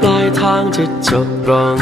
ปลายทางที่จบลง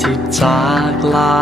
ที่จากลา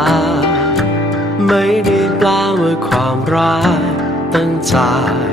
ไม่ได้เปล่าเมื่อความรักตั้งจาก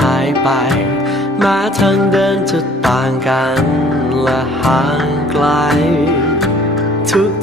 หายไป มาทางเดินจะต่างกันและห่างไกล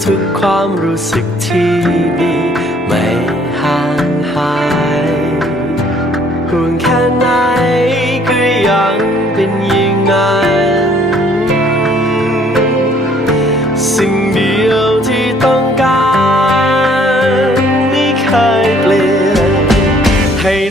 ทุกๆความรู้สึกที่ดีไม่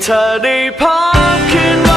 เธอได้พักขึ้น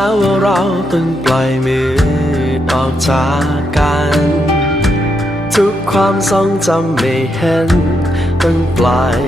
แล้วเราต้องปล่อยมือออกจากกัน ทุกความทรงจำไม่เห็น ต้องปล่อย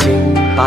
ทิ้งไป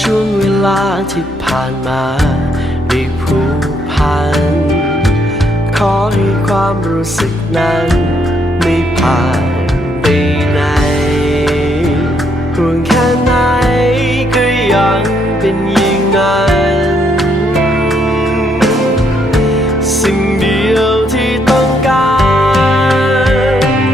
ช่วงเวลาที่ผ่านมาได้ผูกพัน ขอให้ความรู้สึกนั้นไม่ผ่าน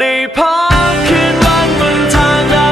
ได้พักคืนวันบนทาง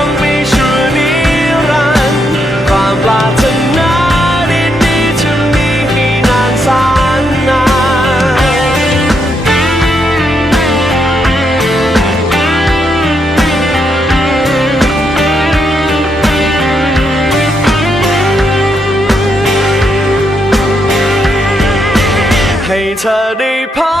ให้เธอได้พบ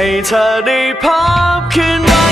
ให้เธอได้พบขึ้นมา